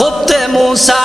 গুপ্তে মূসা,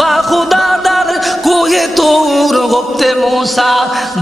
বা খুদাদার কুহে তুর, গুপ্তে মূসা,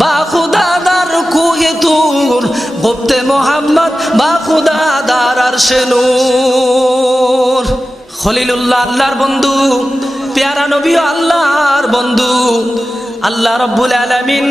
বা খুদাদার কুহে তুর, গুপ্তে মোহাম্মদ, বা খুদাদার আর নূর। খলিলুল্লাহ আল্লাহর বন্ধু, পেয়ারা নবী আল্লাহর বন্ধু। আল্লাহ রব্বুল আলামিন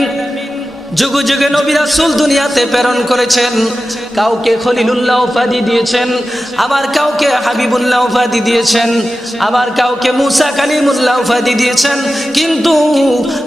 যুগ যুগে নবী রাসূল দুনিয়াতে প্রেরণ করেছেন। কাউকে খলিলুল্লাহ উপাধি দিয়েছেন, আবার কাউকে হাবিবুল্লাহ উপাধি দিয়েছেন, আবার কাউকে মুসা কালিমুল্লাহ উপাধি দিয়েছেন। কিন্তু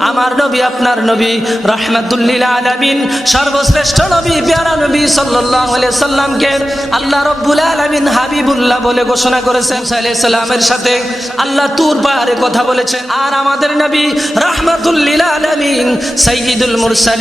আমার নবী, আপনার নবী, রহমাতুল্লিল আলামিন, সর্বশ্রেষ্ঠ নবী, প্যারা নবী আলাইহি সাল্লামকে আল্লাহ রব্বুল আলামিন হাবিবুল্লাহ বলে ঘোষণা করেছেন। সাল্লামের সাথে আল্লাহ তুর পাহাড়ে কথা বলেছেন। আর আমাদের নবী, রহমাতুল্লিল আলামিন, সাইয়্যিদুল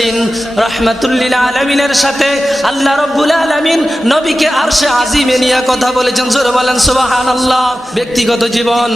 মুরসালিন রহমাতুল্লিল আলামিনের সাথে আল্লাহ রব্বুল আলামিন নবীকে আরশে আজিমে নিয়ে কথা বলেছেন। জোরে বলেন সুবাহান আল্লাহ ব্যক্তিগত জীবন,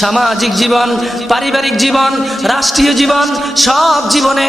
সামাজিক জীবন, পারিবারিক জীবন, রাষ্ট্রীয় জীবন, সব জীবনে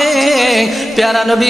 পেয়ারা নবী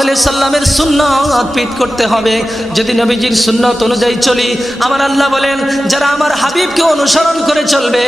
আলাইহি সাল্লামের সুন্নত পিট করতে হবে। যদি নবীজির সুন্নত অনুযায়ী চলি, আমার আল্লাহ বলেন, যারা আমার হাবিবকে অনুসরণ করে চলবে,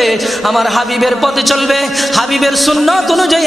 আমার হাবিবের পথে চলবে, হাবিবের সুন্নত অনুযায়ী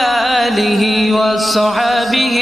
آله وصحبه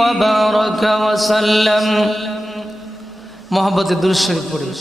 وبارك وسلم. محبت الدرشري পড়ি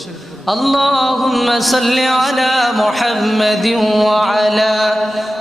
اللهم صل على محمد وعلى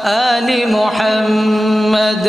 آل محمد.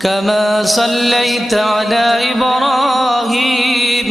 كما صليت على إبراهيم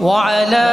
وعلى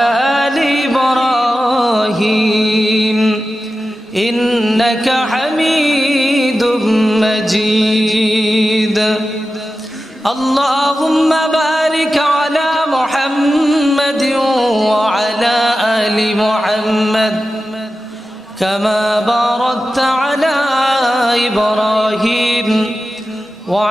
آل إبراهيم إنك حميد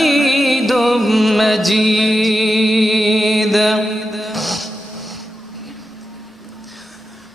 حميد مجيد.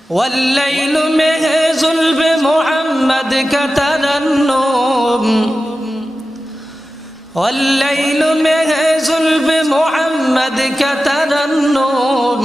والليل مهزل بمحمد كترنم والليل مهزل بمحمد كترنم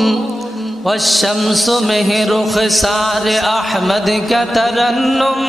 والشمس مهر خسار أحمد كترنم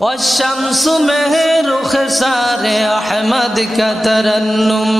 والشمس مهر خسار احمد کا ترنم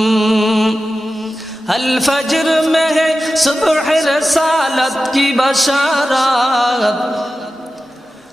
الفجر میں ہے صبح رسالت کی بشارت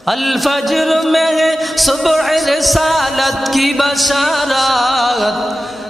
الفجر میں ہے صبح رسالت کی بشارت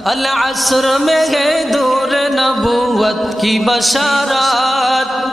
العصر میں ہے دور نبوت کی بشارت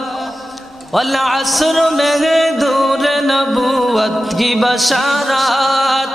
والعصر میں دور نبوت کی بشارات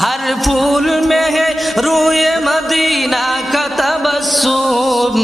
ہر پھول میں ہے روئے مدینہ کا تبسم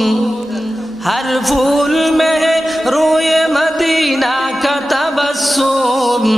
ہر پھول میں ہے روئے مدینہ کا تبسم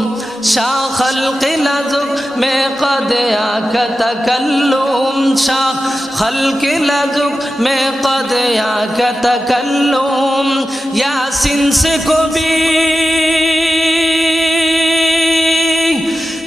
شاہ خلق نظم میں قد کا تکلم شاہ خلق لذک میں قد یا کا تکلم یاسین سے کبھی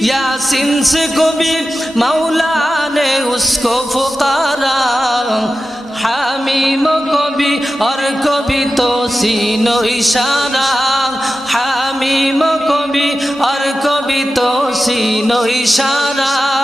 یاسین سے کبھی مولا نے اس کو فقارا حامیم کو بھی اور کبھی تو سین و اشارہ حامیم کو بھی اور کبھی تو سین و اشارہ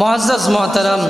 মহাজ মহতারাম,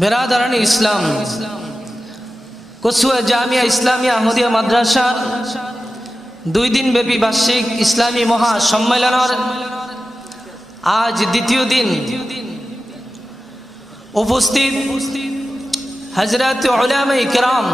বেরাদারানি ইসলাম, কসুয়া জামিয়া ইসলামিয়া আহমদিয়া মাদ্রাসা, দুই দিন ব্যাপী বার্ষিক ইসলামী মহা সম্মেলনের আজ দ্বিতীয় দিন উপস্থিত হজরত ইকরাম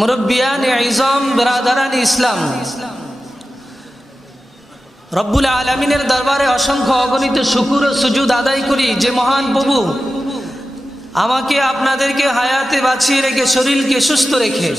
মুরব্বিয়ান ইজম ইসলাম ইসলাম রব্বুল আলমিনের দরবারে অসংখ্য অগণিত শুকুর ও সুজুদ আদায় করি, যে মহান প্রভু, আমাকে আপনাদেরকে হায়াতে বাঁচিয়ে রেখে, শরীরকে সুস্থ রেখে,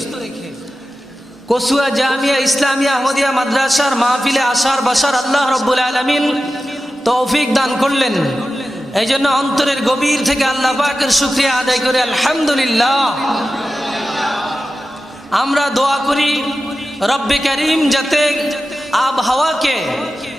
কসুয়া জামিয়া, ইসলামিয়া, আহমদিয়া মাদ্রাসার মাহফিলে আসার, বাসার আল্লাহ রব্বুল আলমিন তৌফিক দান করলেন। এই জন্য অন্তরের গভীর থেকে আল্লাহ পাকের শুক্রিয়া আদায় করে, আলহামদুলিল্লাহ। আমরা দোয়া করি, রব্বে করিম যাতে আবহাওয়াকে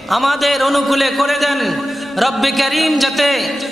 আমাদের অনুকূলে করে দেন। রব্বে করিম যাতে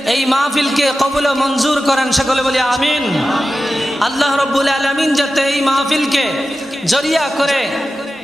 এই মাহফিলকে কবুল মঞ্জুর করেন। সকলে বলি আমিন। আল্লাহ রব্বুল আলমিন যাতে এই মাহফিলকে জরিয়া করে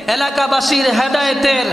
এলাকাবাসীর হেদায়তের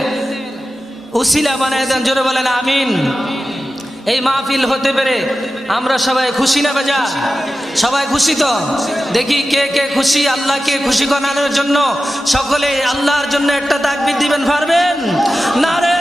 উসিলা বানায় দেন। জোরে বলেন আমিন। এই মাহফিল হতে পেরে আমরা সবাই খুশি না বেজা? সবাই খুশি তো? দেখি কে কে খুশি আল্লাহকে খুশি করানোর জন্য? সকলে আল্লাহর জন্য একটা তাকবির দিবেন পারবেন না রে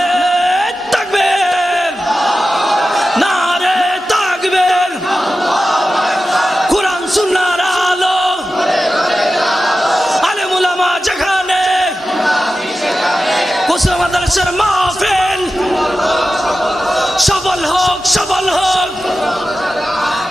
তাকবেন না রে তাকবেন কোরআন সুন্নাহর আলো আলেম উলামা যেখানে কুসুম মাদ্রাসার মাহফিল সফল হোক সফল হোক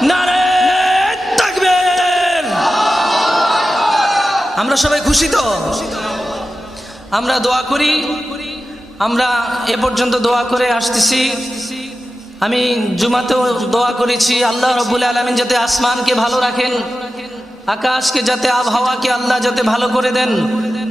নারে আমরা সবাই খুশি তো? আমরা দোয়া করি। আমরা এ পর্যন্ত দোয়া করে আসতেছি। আমি জুমাতেও দোয়া করেছি, আল্লাহ রবুল আলমিন যাতে আসমানকে ভালো রাখেন, আকাশকে যাতে, আবহাওয়াকে আল্লাহ যাতে ভালো করে দেন,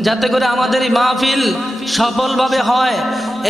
যাতে করে আমাদের এই মাহফিল সফলভাবে হয়।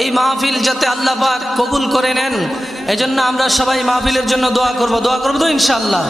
এই মাহফিল যাতে আল্লাহ পাক কবুল করে নেন, এজন্য আমরা সবাই মাহফিলের জন্য দোয়া করব। দোয়া করব তো ইনশাল্লাহ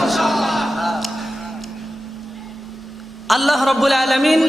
আল্লাহ রব্বুল আলমিন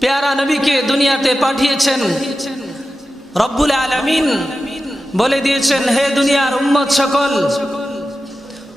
পেয়ারা নবীকে দুনিয়াতে পাঠিয়েছেন। রব্বুল আলমিন বলে দিয়েছেন, হে দুনিয়ার উম্মত সকল,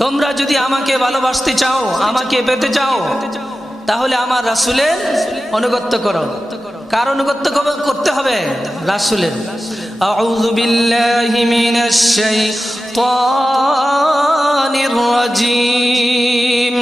তোমরা যদি আমাকে ভালোবাসতে চাও, আমাকে পেতে চাও, তাহলে আমার রাসুলের অনুগত্য করো। কার অনুগত্য করতে হবে রাসুলের أعوذ بالله من الشيطان الرجيم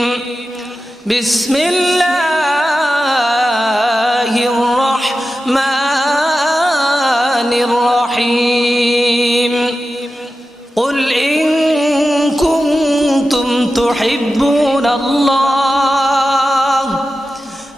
بسم বিসমিল্লাহির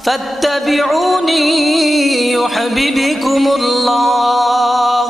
فاتبعوني يحببكم الله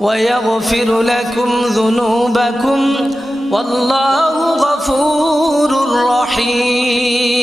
ويغفر لكم ذنوبكم والله غفور رحيم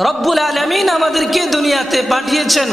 রব্বুল আলমিন আমাদেরকে দুনিয়াতে পাঠিয়েছেন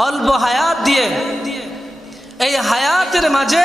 অল্প হায়াত দিয়ে এই হায়াতের মাঝে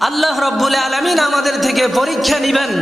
আল্লাহ রব্বুল আলমিন আমাদের থেকে পরীক্ষা নিবেন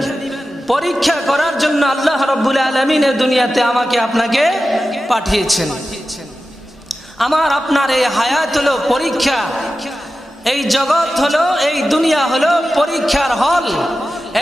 পরীক্ষা করার জন্য আল্লাহ রব্বুল আলমিনের দুনিয়াতে আমাকে আপনাকে পাঠিয়েছেন আমার আপনার এই হায়াত হলো পরীক্ষা এই জগৎ হলো এই দুনিয়া হলো পরীক্ষার হল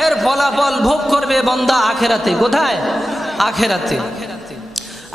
এর ফলাফল ভোগ করবে বন্দা আখেরাতে কোথায় আখেরাতে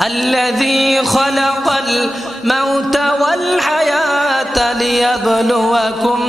الذي خلق الموت والحياة ليبلوكم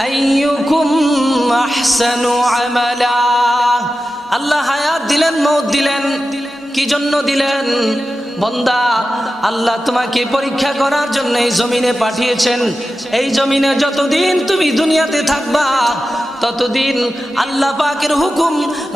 أيكم أحسن عملا আল্লাহ হায়াত দিলেন, মৌত দিলেন। কি জন্য দিলেন? বন্দা, আল্লাহ তোমাকে পরীক্ষা করার জন্য এই জমিনে পাঠিয়েছেন। এই জমিনে যতদিন তুমি দুনিয়াতে থাকবা, ততদিন আল্লাহ পাকের হুকুম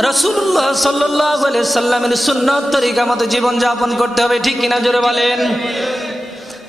রসুল্লাহ সাল্লাহ সাল্লামের সুন্নত তরিকা মতো জীবন যাপন করতে হবে। ঠিক কিনা জোরে বলেন?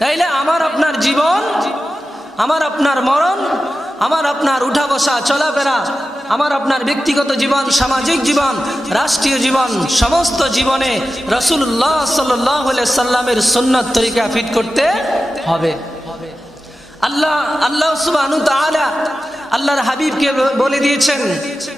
তাইলে আমার আপনার জীবন, আমার আপনার মরণ, আমার আপনার উঠা বসা চলাফেরা আমার আপনার ব্যক্তিগত জীবন, সামাজিক জীবন, রাষ্ট্রীয় জীবন, সমস্ত জীবনে রসুল্লাহ সাল্লাহ সাল্লামের সুন্নত তরিকা ফিট করতে হবে। আল্লাহ আল্লাহ তাআলা আল্লাহর হাবিবকে বলে দিয়েছেন,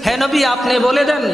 হে নবী আপনি বলে দেন,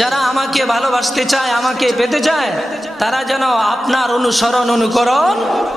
যারা আমাকে ভালোবাসতে চায়, আমাকে পেতে চায়, তারা যেন আপনার অনুসরণ, অনুকরণ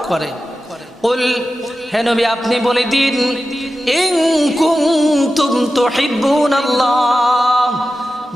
করে। হে নবী আপনি বলে দিন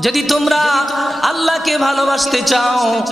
যদি তোমরা আল্লাহকে ভালোবাসতে চাও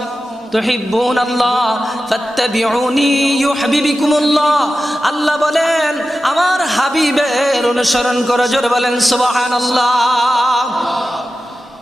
তুহিব্বুন আল্লাহ ফাত্তাবিউনি ইউহিব্বুকুমুল্লাহ। আল্লাহ বলেন, আমার হাবিবের অনুসরণ করো। জোরে বলেন, সুবহানাল্লাহ।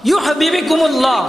ইউহিব্বুকুমুল্লাহ।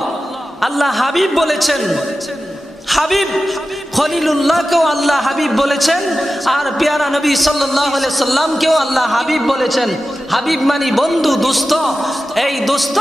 আল্লাহ হাবিব বলেছেন হাবিব, খলিলুল্লাহকেও আল্লাহ হাবিব বলেছেন, আর পেয়ারা নবী সাল্লাহ সাল্লামকেও আল্লাহ হাবিব বলেছেন। হাবিব মানি বন্ধু, দুস্থ। এই দুস্থ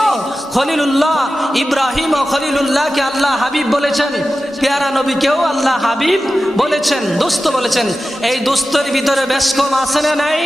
খলিলুল্লাহ ইব্রাহিম ও খলিলুল্লাহকে আল্লাহ হাবিব বলেছেন। পেয়ারা নবীকেও আল্লাহ হাবিব বলেছেন, দুস্থ বলেছেন। এই দুস্তর ভিতরে বেশ কম আছে না নাই?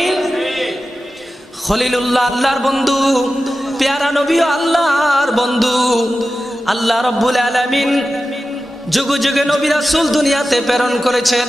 খলিলুল্লাহ আল্লাহর বন্ধু, পেয়ারা নবী আল্লাহর বন্ধু। আল্লাহ রব্বুল আলামিন যুগে যুগে নবী রাসূল দুনিয়াতে প্রেরণ করেছেন।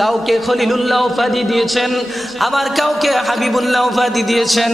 কাউকে খলিলুল্লাহ উপাধি দিয়েছেন, আবার কাউকে হাবিবুল্লাহ উপাধি দিয়েছেন,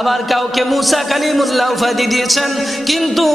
আবার কাউকে মুসা কালিমুল্লাহ উপাধি দিয়েছেন। কিন্তু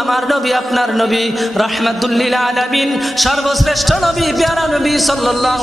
আমার নবী, আপনার নবী, রহমাতুল্লিল আলামিন, সর্বশ্রেষ্ঠ নবী, প্যারা নবী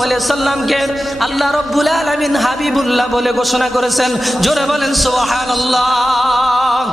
আলাইহি সাল্লামকে আল্লাহ রব্বুল আলামিন হাবিবুল্লাহ বলে ঘোষণা করেছেন। জোরে বলেন, সুবহানাল্লাহ।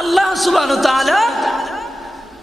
আল্লাহ তাআলা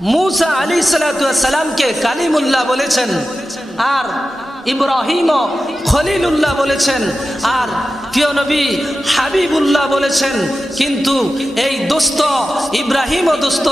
মুসা আলী সালামকে কালিমুল্লাহ বলেছেন, আর ইব্রাহিম খলিলুল্লাহ বলেছেন, আর প্রিয় নবী হাবিবুল্লাহ বলেছেন, কিন্তু এই দোস্ত, ইব্রাহিম ও দোস্ত,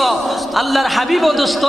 আল্লাহর হাবিব দোস্ত,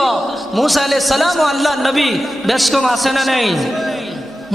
মুসা আলাই সালাম ও আল্লাহর নবী বেশ কম আছে না নেই?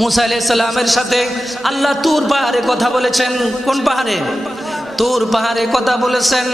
মুসা আলাই সালামের সাথে আল্লাহ তুর পাহাড়ে কথা বলেছেন, কোন পাহাড়ে? তুর পাহাড়ে কথা বলেছেন।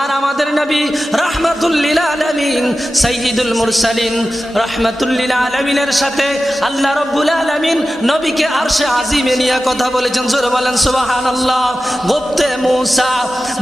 আর আমাদের নবী রহমাতুল্লিল আলমিন সৈয়দুল মুরসালিন রহমাতুল্লিল আলমিনের সাথে আল্লাহ রব্বুল আলমিন নবীকে আর সে আজিমে নিয়ে কথা বলেছেন। জোরে বলেন সুবাহান আল্লাহ গোপ্তে মূসা,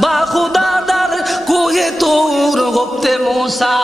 বা খুদাদার কুহে তুর। গোপ্তে মূসা,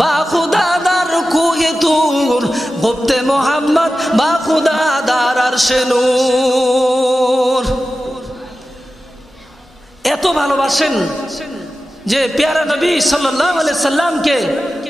বা খুদাদার কুহে তুর। গোপ্তে মোহাম্মদ, বা খুদাদার আরশে নূর। এত ভালোবাসেন যে পেয়ারা নবী সাল্লাহ সাল্লামকে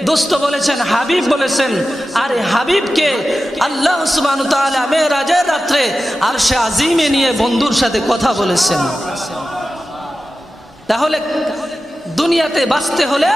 দোস্ত বলেছেন, হাবিব বলেছেন, আর হাবিবকে আল্লাহ মেয়েরাজের রাত্রে আর সে আজিমে নিয়ে বন্ধুর সাথে কথা বলেছেন। তাহলে দুনিয়াতে বাঁচতে হলে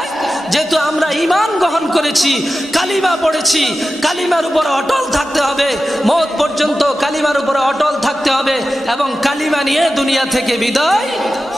যেহেতু আমরা ইমান গ্রহণ করেছি, কালিমা পড়েছি, কালিমার উপরে অটল থাকতে হবে, মত পর্যন্ত কালিমার উপরে অটল থাকতে হবে এবং কালিমা নিয়ে দুনিয়া থেকে বিদায়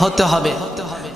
হতে হবে।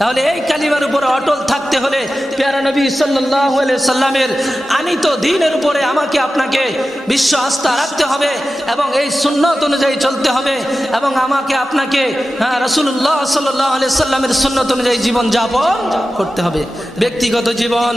তাহলে এই কালিমার উপরে অটল থাকতে হলে পেয়ারা নবী সাল্লাহ সাল্লামের আনিত দিনের উপরে আমাকে আপনাকে বিশ্ব আস্থা রাখতে হবে এবং এই সুন্নত অনুযায়ী চলতে হবে এবং আমাকে আপনাকে হ্যাঁ রসুল্লাহ সাল্লাহ সাল্লামের সুন্নত অনুযায়ী জীবন যাপন করতে হবে। ব্যক্তিগত জীবন,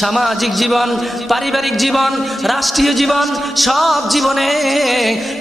সামাজিক জীবন, পারিবারিক জীবন, রাষ্ট্রীয় জীবন, সব জীবনে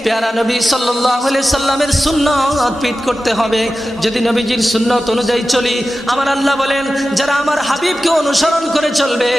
পেয়ারা নবী সাল্লাহ সাল্লামের সুন্নত পিট করতে হবে। যদি নবীজির সুন্নত অনুযায়ী চলি আমার আল্লাহ বলেন, যারা আমার হাবিবকে অনুসরণ করে চলবে,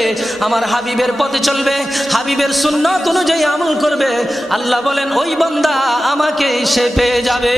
আমার হাবিবের পথে চলবে, হাবিবের সুন্নত অনুযায়ী আমল করবে, আল্লাহ বলেন, ওই বন্দা আমাকে সে পেয়ে যাবে।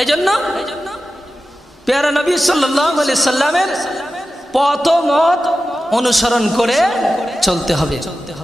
এই জন্য পেয়ারা নবী সাল্লাহ সাল্লামের পথ মত অনুসরণ করে চলতে হবে চলতে হবে।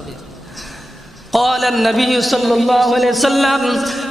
قال النبي صلى الله عليه وسلم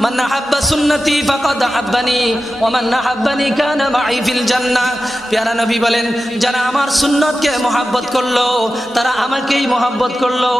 من أحب سنتي فقد أحبني ومن أحبني كان معي في الجنة প্যারা নবী বলেন যারা আমার সুন্নতকে মহাব্বত করলো তারা আমাকেই মহাব্বত করলো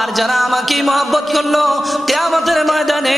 আর যারা আমাকেই মহাব্বত করলো কেয়ামতের ময়দানে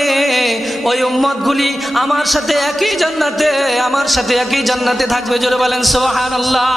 ওই উম্মতগুলি আমার সাথে একই জান্নাতে, আমার সাথে একই জান্নাতে থাকবে, জোরে বলেন সুবহানাল্লাহ।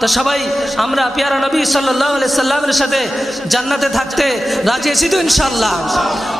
তো সবাই, আমরা পেয়ারা নবী আলাইহি সাল্লামের সাথে জান্নাতে থাকতে রাজি আছি তো ইনশাআল্লাহ?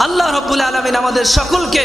আল্লাহ রব্বুল আলমিন আমাদের সকলকে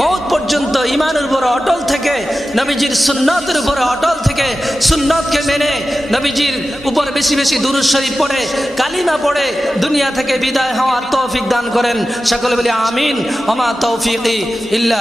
মৌত পর্যন্ত ইমানের উপর অটল থেকে, নবীজির সুন্নতের উপরে অটল থেকে, সুন্নতকে মেনে নবীজির উপর বেশি বেশি দুরুদ শরীফ পড়ে, কালিমা পড়ে দুনিয়া থেকে বিদায় হওয়ার তৌফিক দান করেন। সকলে আমিন ওমা তৌফিকি ইল্লা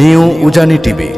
নিউ উজানি টিভি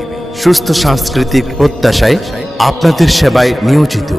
সুস্থ সাংস্কৃতিক প্রত্যাশায় আপনাদের সেবায় নিয়োজিত।